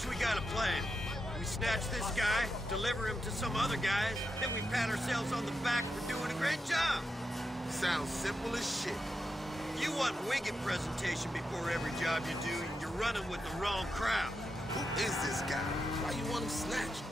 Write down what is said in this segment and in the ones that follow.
First, we got a plan. We snatch this guy, deliver him to some other guys, then we pat ourselves on the back for doing a great job. Sounds simple as shit. You want wicked presentation before every job you do, you're running with the wrong crowd. Who is this guy? Why you want him snatched?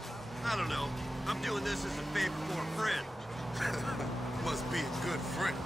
I don't know. I'm doing this as a favor for a friend. Must be a good friend.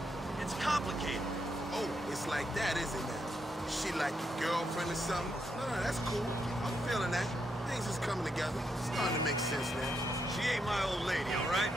It's complicated. Oh, it's like that, isn't it? She like your girlfriend or something? No, no, that's cool. I'm feeling that. Things is coming together. It's Starting to make sense now. She ain't my old lady, all right?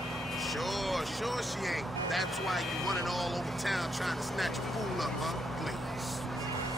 Sure, sure she ain't. That's why you running all over town trying to snatch a fool up, huh? Please.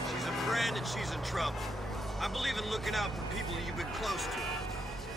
She's a friend and she's in trouble. I believe in looking out for people you've been close to.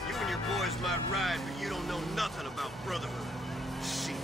You and your boys might ride, but you don't know nothing about brotherhood. Shit.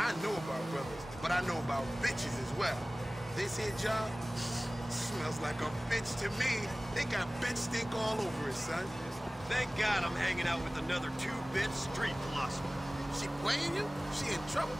I know about brothers, but I know about bitches as well. This here job smells like a bitch to me. They got bitch stink all over it, son. Thank God I'm hanging out with another two-bit street philosopher. She playing you? She in trouble?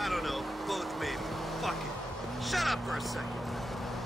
I don't know. Both maybe. Fuck it. Shut up for a second.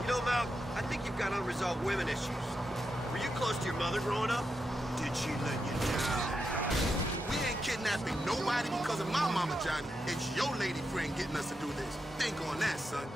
You know, Mal, I think you've got unresolved women issues. Were you close to your mother growing up? Did she let you down? We ain't kidnapping nobody because of my mama, Johnny. It's your lady friend getting us to do this. Think on that, son.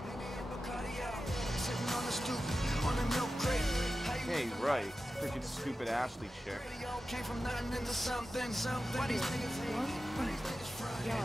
Hey, right. Freaking stupid Ashley chick. Came from nothing into something, something. Why these niggas One east yard.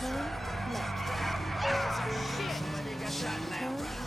Turn left. Turn I'm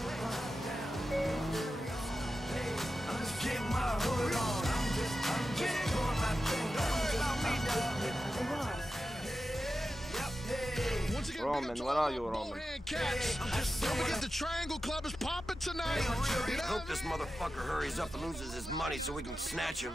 Roman, big up to what are you, the Roman? Don't forget the Triangle Club is popping tonight. I Hope this motherfucker hurries up and loses his money so we can snatch him.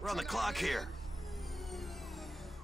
We're on the clock here.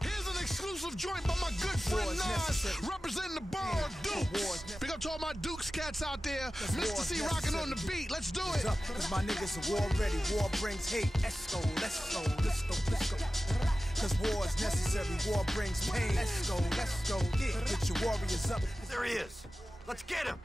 Here's an exclusive joint by my good friend Nas, representing the borough Dukes. Big up to all my Dukes cats out there. Mr. C rocking on the beat. Let's do it. cause my niggas are war ready. War brings hate. Let's go, let's go, let's go, let's go. Cause war is necessary, war brings pain. Let's go, let's go, yeah. Get your warriors up. There he is. Let's get him.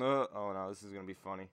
Uh, oh no, this is gonna be funny.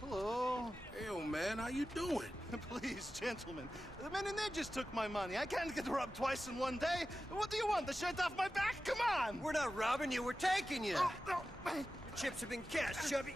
Hello. Hey, old man, how you doing? Please, gentlemen. The men in there just took my money. I can't get robbed twice in one day. What do you want? The shirt off my back? Come on! We're not robbing you, we're taking you. Oh, no, wait. Chips have been cashed, Chubby.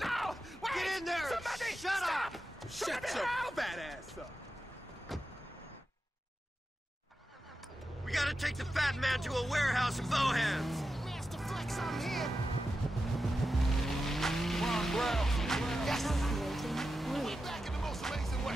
No! Wait! Get in there! Somebody! Shut stop! up! Somebody Shut your help that ass up! We gotta take the fat man to a warehouse in Bohans. Master Flex, I'm here! Calculating route. Back in the most amazing way.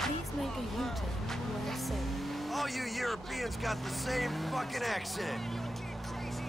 Please make a U-turn where safe. All you Europeans got the same fucking accent.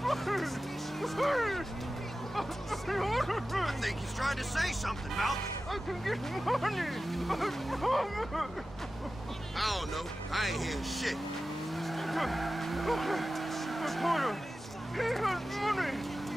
I think he's trying to say something, Malcolm. I can get money. Oh, I promise. I don't know. I ain't hearing shit. Reporter, he has money.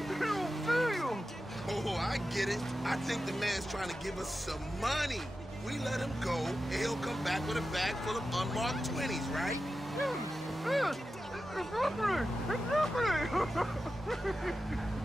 He will pay you. Oh, I get it. I think the man's trying to give us some money. We let him go, and he'll come back with a bag full of unmarked 20s, right? You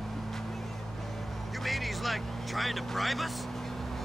mean he's like trying to bribe us?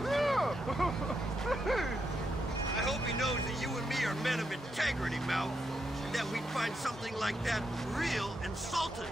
Yeah. I hope he knows that you and me are men of integrity, Mal. And that we'd find something like that real insulting.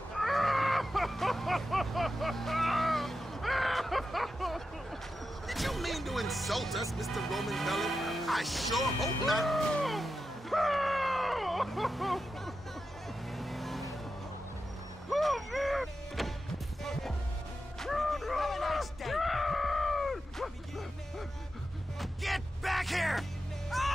Did you mean to insult us, Mr. Roman Bellic? I sure hope not.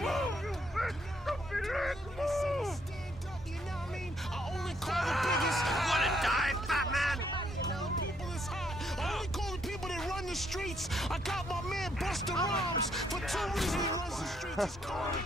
I only call the biggest. Wanna die, fat man? I only call the people that run the streets. I got my man Busta Rhymes. For two reasons he runs the streets. He's calling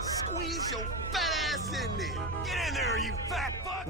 Squeeze your fat ass in there. Get in there, you fat fuck!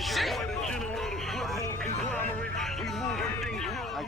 Shit!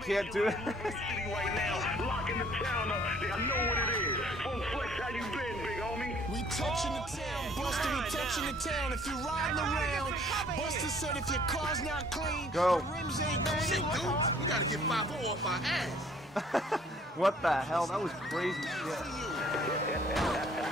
can't do it. City right now, locking the town up. I know what it is. Full flex, how you been, big homie? We touching the town, Busta, we touching the town. If you riding around, Busta said if your car's not clean, Go. the rims ain't Shit, clean. dude. We gotta get 5 off our ass. What the hell? That was crazy shit.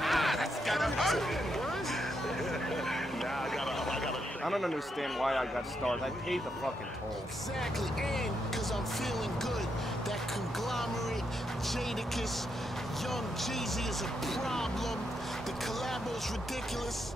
Ah, that's gotta hurt. Nah, I gotta, I gotta I don't understand why I got stars. I paid the fucking toll. Exactly, and because I'm feeling good. That conglomerate, Jadakiss, Young Jeezy is a problem. The collabo's ridiculous.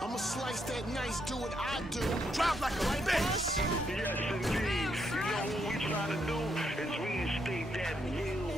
I'ma slice that nice, do what I do. Drop like a Right, bitch. Yes, indeed. You know what we trying to do is reinstate that real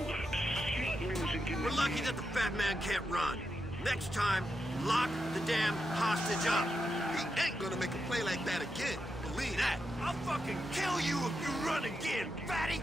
street music in We're lucky that the fat man can't run. Next time, lock the damn hostage up. He ain't gonna make a play like that again. Believe that. I'll fucking kill you if you run again, fatty!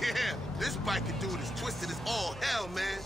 Yeah, this biker dude is twisted as all hell, man.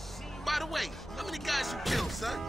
By the way, how many guys you killed, son?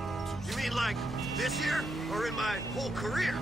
You mean like this year or in my whole career?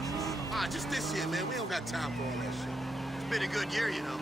Ah, just this year, man. We don't got time for all that shit. It's been a good year, you know.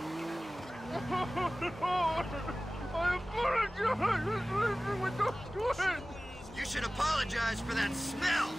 You should apologize for that smell.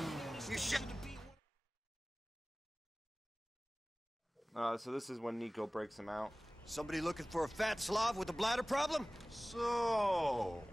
You should. Uh, so this is when Niko breaks him out. Somebody looking for a fat Slav with a bladder problem? So,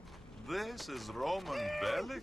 this is Roman Bellic?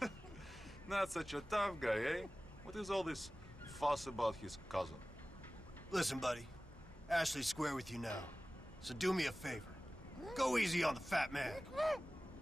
Not such a tough guy, eh? What is all this fuss about his cousin? Listen, buddy. Ashley's square with you now. So do me a favor. Go easy on the fat man.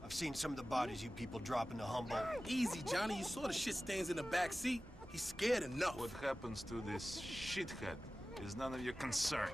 I've seen some of the bodies you people drop into Humboldt. Easy, Johnny. You saw the shit stains in the back seat. He's scared enough. What happens to this shithead is none of your concern.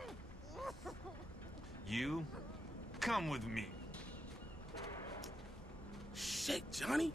You come with me. Shit, Johnny.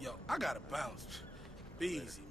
Yo, I gotta bounce. Be easy,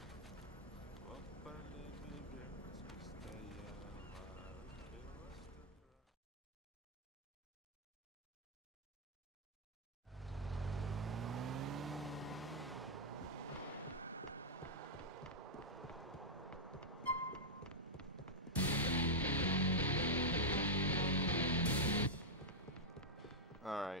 man.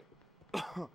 Alright.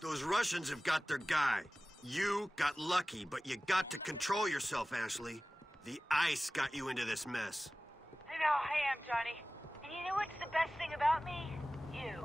Those Russians have got their guy. You got lucky, but you got to control yourself, Ashley. The ice got you into this mess. I know, I am, Johnny. And you know what's the best thing about me? You.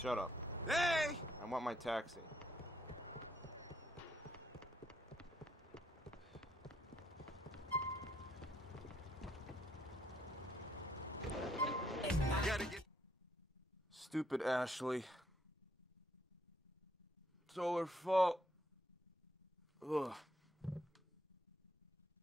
Shut up. Hey! I want my taxi. Stupid Ashley. It's all her fault. Ugh.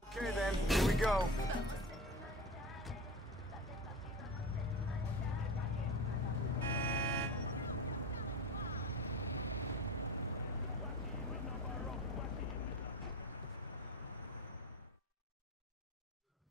Okay then, here we go.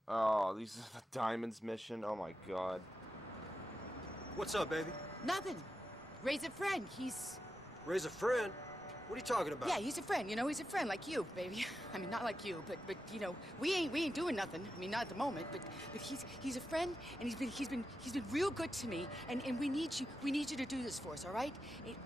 Oh, these are the diamonds mission. Oh my god. What's up, baby? Nothing. Ray's a friend. He's. Raise a friend? What are you talking about? Yeah, he's a friend. You know, he's a friend like you, baby. I mean, not like you, but but you know, we ain't we ain't doing nothing. I mean, not at the moment, but but he's he's a friend, and he's been he's been he's been real good to me, and and we need you we need you to do this for us, all right?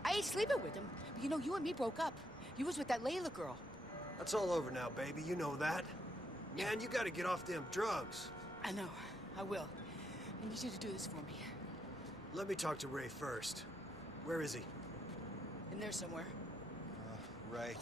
I ain't sleeping with him, but you know, you and me broke up. You was with that Layla girl. That's all over now, baby. You know that. Man, you gotta get off them drugs. I know. I will. I need you to do this for me. Let me talk to Ray first. Where is he? In there somewhere. Uh, right.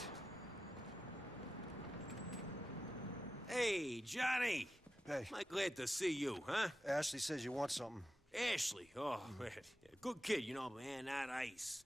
Hey, Johnny. Hey. I'm glad to see you, huh? Ashley says you want something. Ashley. Oh, man. Yeah, good kid, you know, man, not ice.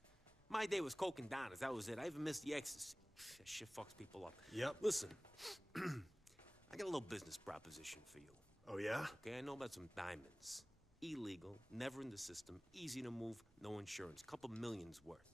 My day was coke and donuts. That was it. I even missed the ecstasy. That shit fucks people up. Yep. Listen, I got a little business proposition for you. Oh, yeah? Okay, I know about some diamonds. Illegal, never in the system, easy to move, no insurance. Couple millions worth.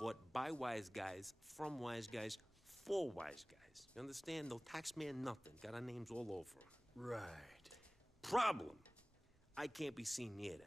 Bought by wise guys, from wise guys, for wise guys. You understand? No tax man, nothing. Got our names all over 'em. Right. Problem. I can't be seen near them.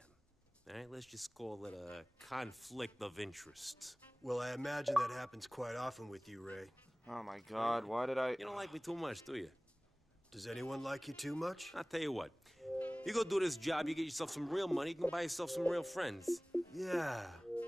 All right, let's just call it a conflict of interest. Well, I imagine that happens quite often with you, Ray. Oh my god, why did I... You don't like me too much, do you? Does anyone like you too much? I'll tell you what. You go do this job, you get yourself some real money, you can buy yourself some real friends. Yeah,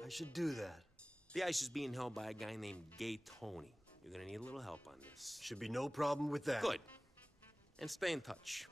I should do that. The ice is being held by a guy named Gay Tony. You're gonna need a little help on this. Should be no problem with that. Good. And stay in touch.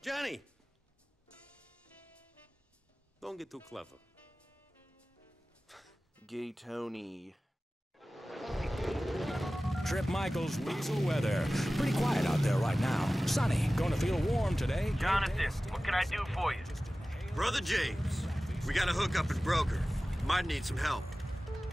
Johnny! Don't get too clever. Gay Tony. Trip Michaels Weazel weather. Pretty quiet out there right now. Sunny. Gonna feel warm today. Jonathan, what can I do for you? Brother James, we got a hookup in Broker. Might need some help.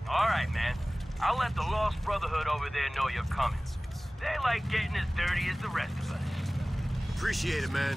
All right, man. I'll let the Lost Brotherhood over there know you're coming. They like getting as dirty as the rest of us. Appreciate it, man.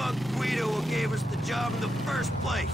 Off Guido who gave us the job in the first place.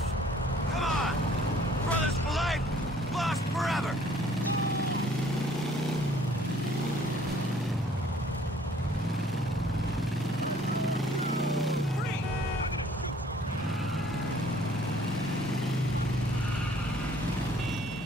Come on! Brothers for life, lost forever!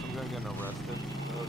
Some guy getting arrested. Ugh.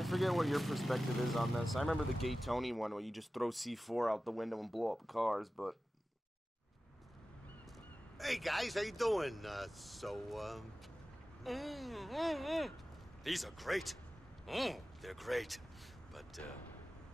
I forget what your perspective is on this. I remember the Gay Tony one where you just throw C4 out the window and blow up cars, but Hey guys, how you doing? Uh, so, um, Mm, These are great. Mm, they're great. But, uh,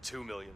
two million.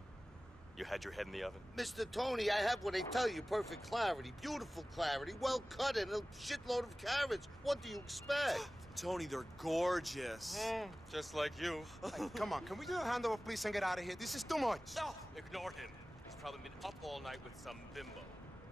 You had your head in the oven. Mr. Tony, I have what I tell you, perfect clarity, beautiful clarity, well cut, and a shitload of carats. What do you expect? Tony, they're gorgeous. Mm. Just like you. Hey, come on, can we do a handover, please, and get out of here? This is too much. No, ignore him. He's probably been up all night with some bimbo.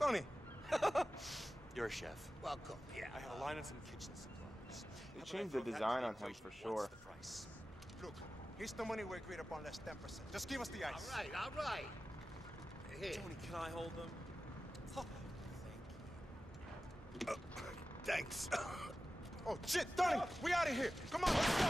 Tony. You're a chef. Welcome. Yeah. I have a line on some kitchen supplies. they How about I changed the design on the him equation? for What's sure. the price? Look, here's the money we agreed upon less 10%. Just give us the ice. All right, all right. Here. Tony, can I hold them? Thanks. Oh, shit, Tony, we out of here. Come on, let's go.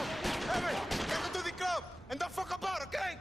Hey, man, get to the club. And don't fuck about, okay?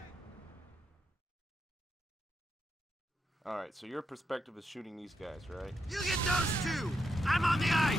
Alright, so your perspective is shooting these guys, right? You get those two! I'm on the ice!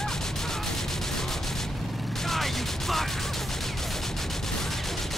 Ah, ah. Die, you fuck!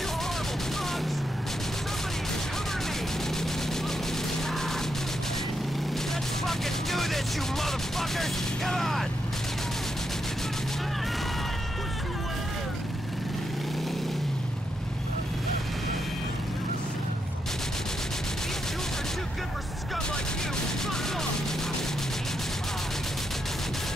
You horrible fucks! Somebody cover me! Let's fucking do this, you motherfuckers! Come on!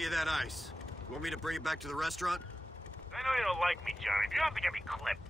You that ice. You want me to bring it back to the restaurant? I know you don't like me, Johnny, but you don't think I'd be clipped.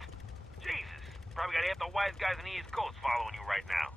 Jesus. Probably got half the wise guys on the East Coast following you right now.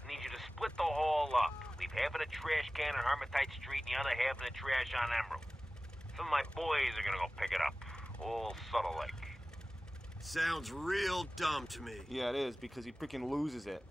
I need you to split the haul up. Leave half in a trash can on Hematite Street and the other half in the trash on Emerald. Some of my boys are gonna go pick it up. All subtle like. Sounds real dumb to me. Yeah, it is because he freaking loses it.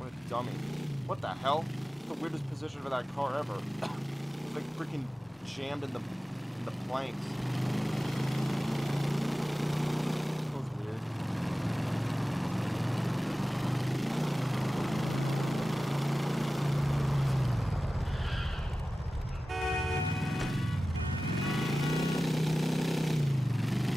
What a dummy. What the hell? The weirdest position for that car ever. it's like freaking jammed in the in the planks. That was weird.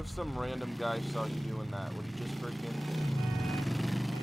If some random guy saw you doing that? Would he just freaking...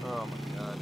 Oh my god.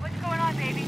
What's going on, baby?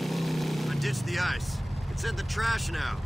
I ditched the ice. It's in the trash now.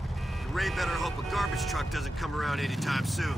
And Ray better hope a garbage truck doesn't come around anytime soon.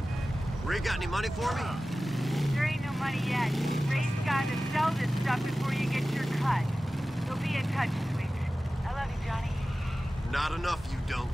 Ray got any money for me? There ain't no money yet. Ray's got to sell this stuff before you get your cut. He'll be in touch, sweet. I love you, Johnny. Not enough, you don't.